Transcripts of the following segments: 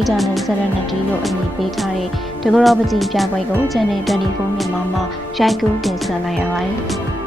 Eternal Serenity လို့အမည်ပေးထားတဲ့တကရောပကြီးပြပွဲကို Channel 24မြန်မာမှာရိုက်ကူးတင်ဆက်လိုက်ရပါတယ်။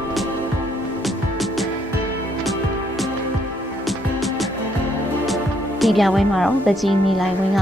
ဒီပြပွဲမှာတော့ပကြီးနေလိုက်ဝင်းက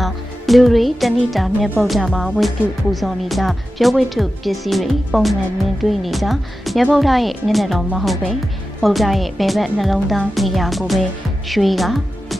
လူတွေတဏိတာမြတ်ဗုဒ္ဓမှာဝိတုပူဇော်နေကြရုပ်ဝိတုပစ္စည်းတွေပုံမှန်မြင်တွေ့နေကြမြတ်ဗုဒ္ဓရဲ့မျက်နှာတော်မဟုတ်ပဲဗုဒ္ဓရဲ့ဘယ်ဘက်နှလုံးသားနေရာကိုပဲရွှေက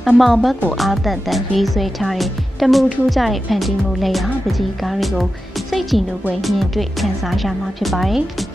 အမောင်ဘက်ကိုအာသက်တန်ရေးဆွဲထားတဲ့တမှုထူးကြတဲ့ဖန်တီးမှုလက်ရာပကြီးကားတွေကိုစိတ်ကြည်လို့ပွဲမြင်တွေ့ခံစားရမှာဖြစ်ပါတယ်။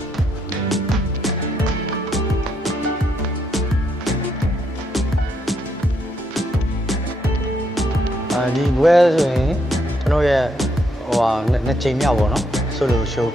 အဲဒီဘွဲဆိုရင်ကျွန်တော်ရဲ့ဟိုဟာနှစ်နှစ်ချိန်မြောက်ပေါ့နော်ဆိုလိုရှိုး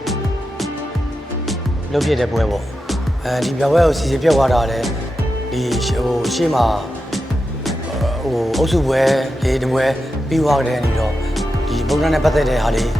လုပ်ပြတဲ့ဘွဲပေါ့အဲဒီပြပွဲကိုစီစီပြတ်သွားတာလည်းဒီဟိုရှေ့မှာ ဟိုအုပ်စုဘွဲလေးတဘွဲပြီးသွားတဲ့အနေတော့ဒီဗုဒ္ဓနဲ့ပတ်သက်တဲ့ဟာလေး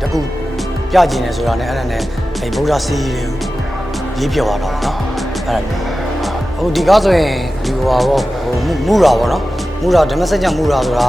တခုပြကျင်နေဆိုတာနဲ့အဲ့ဒါနဲ့အဲဗုဒ္ဓစီတွေကိုရေးပြသွားတာပေါ့နော်အဲ့ဒါမျိုးဟိုဒီကားဆိုရင်ဒီဟိုပါပေါ့ဟိုမူမူရာပေါ့နော်မူရာဓမ္မစကြာမူရာဆိုတာ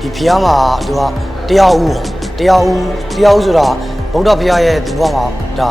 ဒီဖျားမှာသူကတရားဦးပေါ့တရားဦးတရားဦးဆိုတာဗုဒ္ဓဖျားရဲ့ဒီဘဝမှာဒါ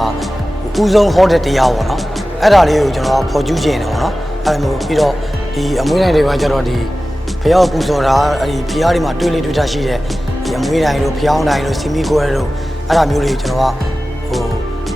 ဦးဆုံးဟောတဲ့တရားပေါ့နော်အဲ့ဒါလေးကိုကျွန်တော်ဖော်ကျူးခြင်းတယ်ပေါ့နော်အဲ့လိုမျိုးပြီးတော့ဒီအမွေးနိုင်တွေကကျတော့ဒီ ဖျားကိုပူဇော်တာအဲ့ဒီဖျားတွေမှာတွေ့လေတွေ့တာရှိတဲ့ဒီအမွေးနိုင်တို့ဖျားနိုင်တို့စီမီကွဲတို့အဲ့ဒါမျိုးလေးကျွန်တော်ကဟို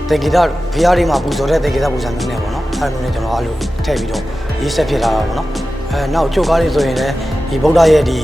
တေဂီတာဖျားလေးမှာပူဇော်တဲ့တေဂီတာပူဇာမျိုးနဲ့ပေါ့နော်အဲ့လိုမျိုးနဲ့ကျွန်တော်အဲ့လိုထည့်ပြီးတော့ရေးဆက်ဖြစ်လာတာပေါ့နော်အဲနောက်ချုပ်ကားလေးဆိုရင်လည်းဒီဗုဒ္ဓရဲ့ဒီ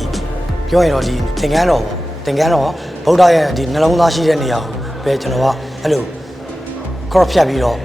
ပြောရင်တော့ဒီသင်္ကန်းတော်ပေါ့သင်္ကန်းတော်ဗုဒ္ဓရဲ့ဒီနှလုံးသားရှိတဲ့နေရာကိုပဲကျွန်တော်ကအဲ့လို cross ဖြတ်ပြီးတော့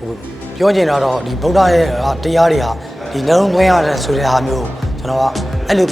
ဟိုပြောချင်တာတော့ဒီဗုဒ္ဓရဲ့တရားတွေဟာဒီနှလုံးသွင်းရတယ်ဆိုတဲ့ဟာမျိုးကျွန်တော်က အဲ့လို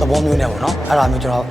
သဘောမျိုးနဲ့ပေါ့နော်အဲ့ဒါမျိုးကျွန်တော်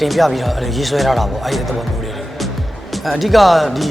တင်ပြပြီးတော့အဲ့လိုရေးဆွဲထားတာပေါ့အဲ့ဒီသဘောမျိုးလေးတွေအဲအဓိကဒီ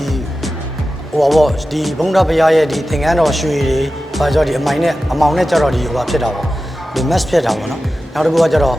ဟိုပါပေါ့ဒီဘုံဒဘုရားရဲ့ဒီသင်္ကန်းတော်ရွှေတွေဘာကြောဒီအမိုင်နဲ့အမောင်နဲ့ကြတော့ဒီဟိုပါဖြစ်တာပေါ့ဒီ mass ဖြစ်တာပေါ့နော်နောက်တစ်ခုကကြတော့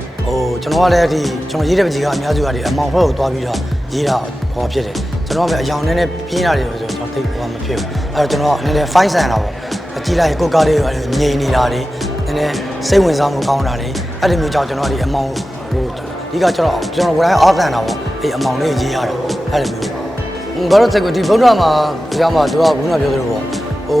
ဟိုကျွန်တော်ကလည်းဒီကျွန်တော်ရေးတဲ့ပကြီးကအများစုကဒီအမောင်ဘက်ကိုသွားပြီးတော့ရေးတာဟောဖြစ်တယ်ကျွန်တော်ကပဲအယောင်နဲ့နဲ့ပြင်းတာတွေဆိုကျွန်တော်သိဟိုမဖြစ်ဘူးအဲ့တော့ကျွန်တော်ကနည်းနည်း fine ဆန်တာပေါ့ အကြည့်လိုက်ကိုကားလေးကိုငြိမ်နေတာတွေနည်းနည်းစိတ်ဝင်စားမှုကောင်းတာတွေအဲ့ဒီမျိုးကြောင့်ကျွန်တော်ဒီအမောင်ဟိုဒီကကျွန်တော်ကျွန်တော်ကိုယ်တိုင်အားသန်တာပေါ့အဲ့အမောင်လေးရေးရတာအဲ့ဒီမျိုးဘာလို့စိတ်ကိုဒီဗုဒ္ဓမှာဘုရားမှာသူကခုနပြောသလိုပေါ့ဟို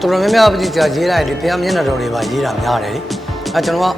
တော်တော်များများပဋိကြာရေးလိုက်လေဘုရားမျက်နှာတော်တွေပါရေးတာများတယ်လေအဲကျွန်တော်က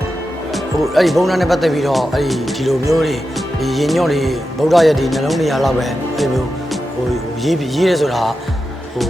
ဟိုအဲ့ဒီဘုံနာနဲ့ပတ်သက်ပြီးတော့အဲ့ဒီဒီလိုမျိုးတွေဒီရင်ညော့တွေဗုဒ္ဓရဲ့ဒီနှလုံးသားလောက်ပဲအဲ့လိုမျိုးဟိုရေးပြီးရေးရဲဆိုတာဟို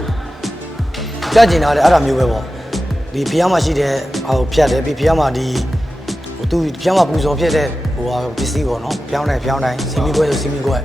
ကြကျင်တာလေအဲ့ဒါမျိုးပဲပေါ့ဒီဘုရားမှာရှိတဲ့ဟိုဖြတ်တယ်ပြီးဘုရားမှာဒီဟိုသူဘုရားမှာပူဇော်ဖြစ်တဲ့ဟိုဟာပစ္စည်းပေါ့နော်ဖျောင်းတိုင်းဖျောင်းတိုင်းစီမီကွဲဆိုစီမီကွဲ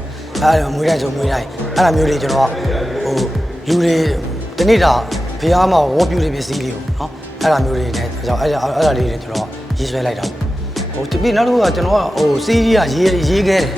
အဲ့ဒါမွေးတိုင်းဆိုမွေးတိုင်းအဲ့ဒါမျိုးတွေကျွန်တော်ကဟိုလူတွေတနေ့တာဘုရားမှာဝတ်ပြုတဲ့ပစ္စည်းတွေပေါ့နော်အဲ့ဒါမျိုးတွေနဲ့ဒါကြောင့်အဲ့ဒါအဲ့ဒါလေးတွေကျွန်တော်ရေးဆွဲလိုက်တာပေါ့ဟိုဒီပြီးနောက်တစ်ခုကကျွန်တော်ကဟိုစီးကြီးကရေးရေးခဲ့တယ်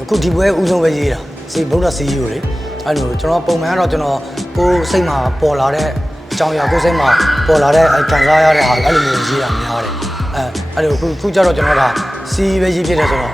အခုဒီပွဲဥဆုံးပဲရေးတာစီဗုဒ္ဓစီးကြီးကိုလေအဲ့လိုကျွန်တော်ပုံမှန်ကတော့ကျွန်တော် ကိုယ်စိတ်မှာပေါ်လာတဲ့အကြောင်းအရာကိုယ်စိတ်မှာပေါ်လာတဲ့အဲခံစားရတဲ့ဟာအဲ့လိုမျိုးရေးတာများတယ်အဲအဲ့လိုခုခုကျတော့ကျွန်တော်ကစီးပဲရေးဖြစ်တယ်ဆိုတော့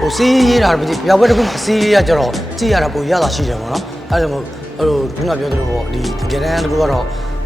ဟိုစီးရေးတာပြောက်ပွဲတစ်ခုမှာစီးရေးရကြတော့ကြည့်ရတာပိုရတာရှိတယ်ပေါ့နော်အဲ့လိုမျိုးအဲ့လိုခုနပြောသလိုပေါ့ဒီတကယ်တမ်းတစ်ခုကတော့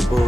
ဟို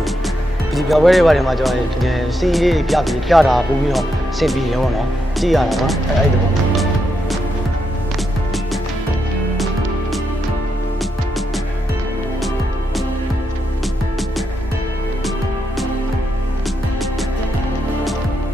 ဒီပြောက်ပွဲတွေဘာတွေမှာကျွန်တော်တကယ်စီးလေးတွေပြပြီးပြတာပို့ပြီးတော့စင်ပြီးတယ်ပေါ့နော်ကြည့်ရတာပေါ့အဲ့ဒီတော့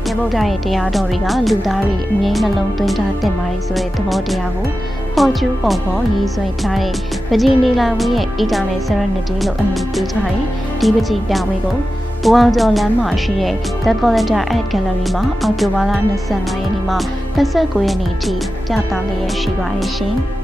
မြတ်ဗုဒ္ဓရဲ့တရားတော်တွေကလူသားတွေအငြိမ်းနှလုံးသွင်းထားတင်ပါတယ်ဆိုတဲ့သဘောတရားကိုပေါ်ကျူးပုံပေါ်ရေးဆွဲထားတဲ့ပကြီးနေလာဝင်းရဲ့ Eternal Serenity လို့အမည်ပေးထားတဲ့ဒီပကြီးပြပွဲကိုဘူအောင်ကျော်လမ်းမှာရှိတဲ့ The Collector Art Gallery မှာအောက်တိုဘာလ25ရက်နေ့မှ29ရက်နေ့ထိပြသလျက်ရှိပါတယ်ရှင်။